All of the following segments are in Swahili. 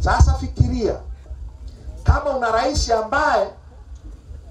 Sasa fikiria kama una rais ambaye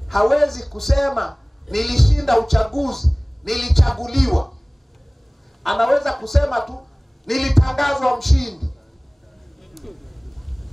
hawezi kusema nilishinda uchaguzi, nilichaguliwa. Anaweza kusema tu nilitangazwa mshindi.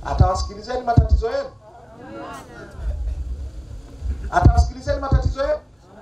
Atawasikilizeni matatizo yenu? Atawasikilizeni matatizo yenu?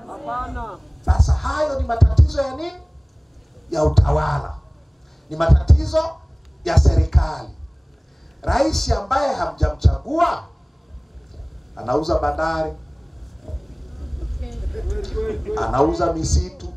Hapana. Sasa hayo ni matatizo ya nini? Ya utawala, ni matatizo ya serikali. Rais ambaye hamjamchagua anauza bandari, anauza misitu.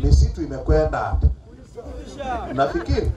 Misitu imekwenda hata, nafikiri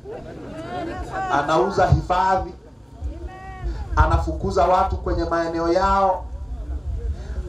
anauza hifadhi, anafukuza watu kwenye maeneo yao,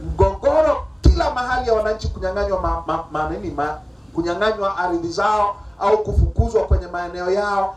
mgogoro kila mahali ya wananchi kunyang'anywa ma, ma, ma, ma, kunyang'anywa ardhi zao au kufukuzwa kwenye maeneo yao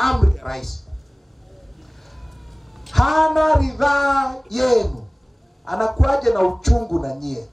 amri ya rais. Hana ridhaa yenu, anakuaje na uchungu na nyie?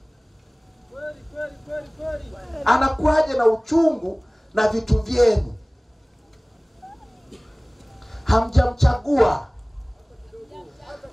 Anakuwaje na uchungu na vitu vyenu? Hamjamchagua,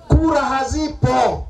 kura hazipo.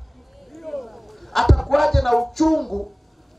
atakuaje na uchungu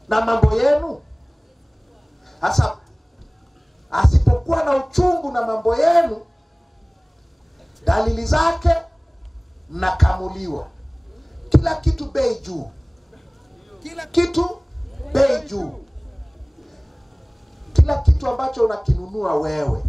na mambo yenu? Sasa asipokuwa na uchungu na mambo yenu, dalili zake nakamuliwa kila kitu bei juu, kila kitu bei juu, kila kitu ambacho unakinunua wewe,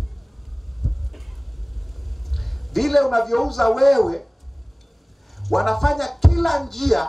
vile unavyouza wewe, wanafanya kila njia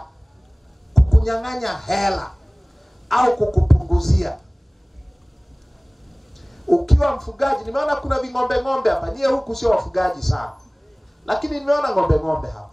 kukunyang'anya hela au kukupunguzia. Ukiwa mfugaji, nimeona kuna ving'ombe ng'ombe hapa. Nyie huku sio wafugaji sana, lakini nimeona ng'ombe ng'ombe hapa.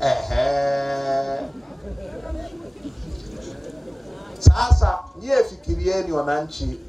Ehe. Sasa nyie fikirieni, wananchi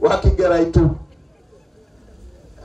wa Kigerai-tu.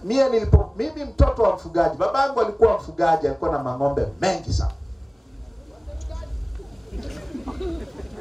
Mie nilipo mimi mtoto wa mfugaji, babangu alikuwa mfugaji, alikuwa na mang'ombe mengi sana.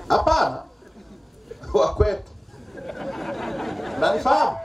Hapana, wa kwetu, nanifahamu.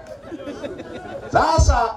Sasa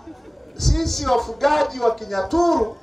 sisi wafugaji wa Kinyaturu,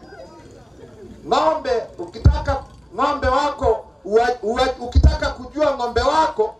ng'ombe, ukitaka ng'ombe wako uwa, uwa, ukitaka kujua ng'ombe wako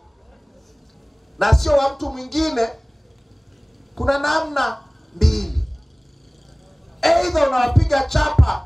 na sio wa mtu mwingine, kuna namna mbili. Aidha unawapiga chapa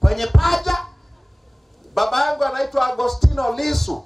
kwenye paja. Baba yangu anaitwa Agostino Lisu,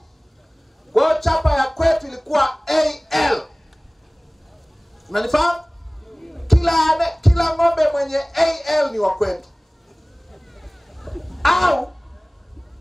kwa hiyo chapa ya kwetu ilikuwa AL. Unanifahamu? Kila kila ng'ombe mwenye AL ni wa kwetu, au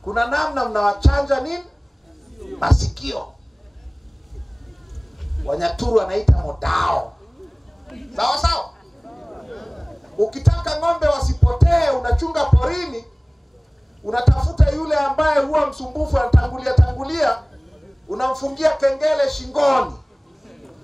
kuna namna mnawachanja nini masikio. Wanyaturu wanaita modao, sawa sawa. Ukitaka ng'ombe wasipotee, unachunga porini, unatafuta yule ambaye huwa msumbufu, anatangulia tangulia, unamfungia kengele shingoni,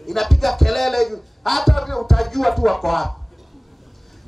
inapiga kelele hata utajua tu wako wapi.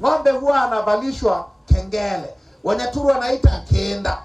Ng'ombe huwa anavalishwa kengele, Wanyaturu wanaita kenda.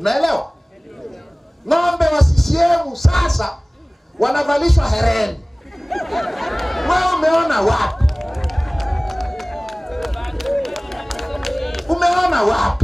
Unaelewa? Ng'ombe wa CCM sasa wanavalishwa hereni. Wewe umeona wapi? Umeona wapi?